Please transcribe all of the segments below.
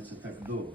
називається так довго.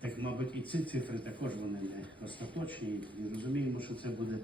Так, мабуть, і ці цифри також вони не остаточні. І розуміємо, що це буде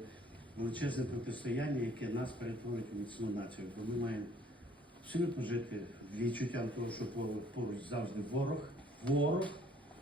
величезне протистояння, яке нас перетворить в міцну націю. Бо ми маємо абсолютно жити відчуттям того, що поруч, завжди ворог, ворог,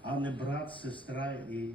а не брат, сестра і,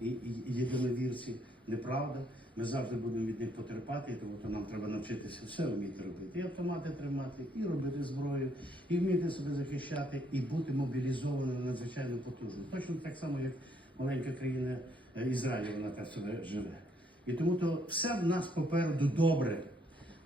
і, і єдиновірці. Неправда. Ми завжди будемо від них потерпати, тому то нам треба навчитися все вміти робити. І автомати тримати, і робити зброю, і вміти себе захищати, і бути мобілізованим надзвичайно потужно. Точно так само, як маленька країна е, Ізраїль, вона так себе живе. І тому то все в нас попереду добре.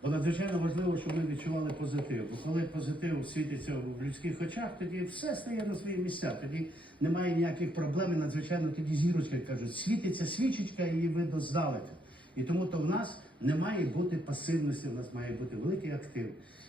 Бо надзвичайно важливо, щоб ми відчували позитив. Бо коли позитив світиться в людських очах, тоді все стає на свої місця. Тоді немає ніяких проблем. І надзвичайно тоді зірочка кажуть, світиться свічечка, її видно здалека. І тому то в нас не має бути пасивності, в нас має бути великий актив.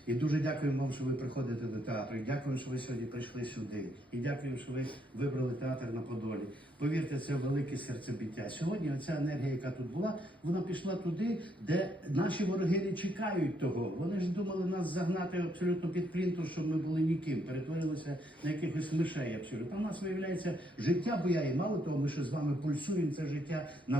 І дуже дякуємо вам, що ви приходите до театру. І дякуємо, що ви сьогодні прийшли сюди. І дякуємо, що ви вибрали театр на Подолі. Повірте, це велике серцебиття. Сьогодні оця енергія, яка тут була, вона пішла туди, де наші вороги не чекають того. Вони ж думали нас загнати абсолютно під плінту, щоб ми були ніким, перетворилися на якихось мишей абсолютно. А нас виявляється життя бояє. Мало того, ми ще з вами пульсуємо це життя на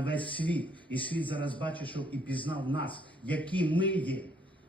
весь світ. І світ зараз бачить, що і пізнав нас, які ми є.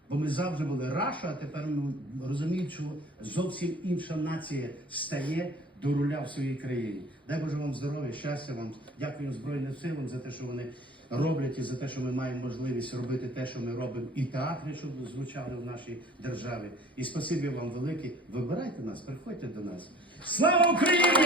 Бо ми завжди були Раша, а тепер ми розуміємо, що зовсім інша нація стає до руля в своїй країні. Дай Боже вам здоров'я, щастя вам. Дякую Збройним силам за те, що вони роблять, і за те, що ми маємо можливість робити те, що ми робимо, і театри, щоб звучали в нашій державі. І спасибі вам велике. Вибирайте нас, приходьте до нас. Слава Україні!